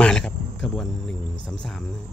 มาแล้วครับขบวนหนึ่งสามสามนะ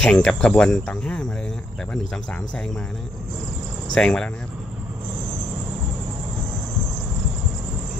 แข่งกับขบวนตองห้ามาเลยนะแต่ว่าหนึ่งสามสามแซงมานะแซงมาแล้วนะครับ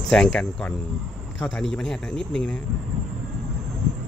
แซงกันก่อนเข้าฐานีประเทศนะนิดนึงนะ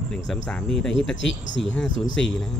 หนึ่งสามสามนี่ได้ฮิตาชิสี่ห้าศูนย์สี่นะ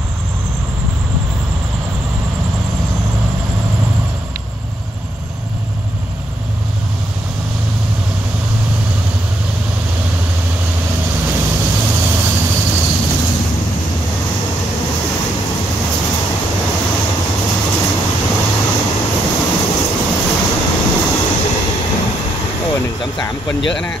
ฮะโอ้หนึ่งสามสามคนเยอะนะฮะ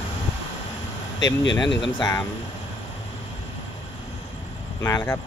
เต็มอยู่นะหนึ่งสามสามมาแล้วครับ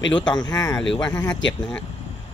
ไม่รู้ตองห้าหรือว่าห้าห้าเจ็ดนะฮะ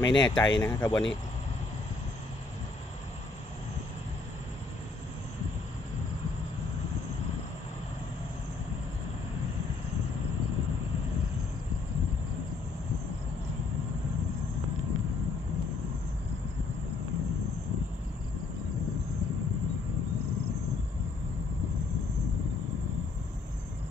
ไม่แน่ใจนะฮะขบวนนี้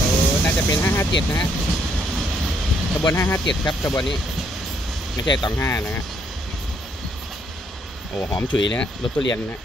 โอ้น่าจะ เป็น 557 นะฮะขบวน 557 ครับขบวนนี้ ไม่ใช่ตองห้านะฮะ โอ้หอมฉุยเลยฮะรถตุเรียนนะ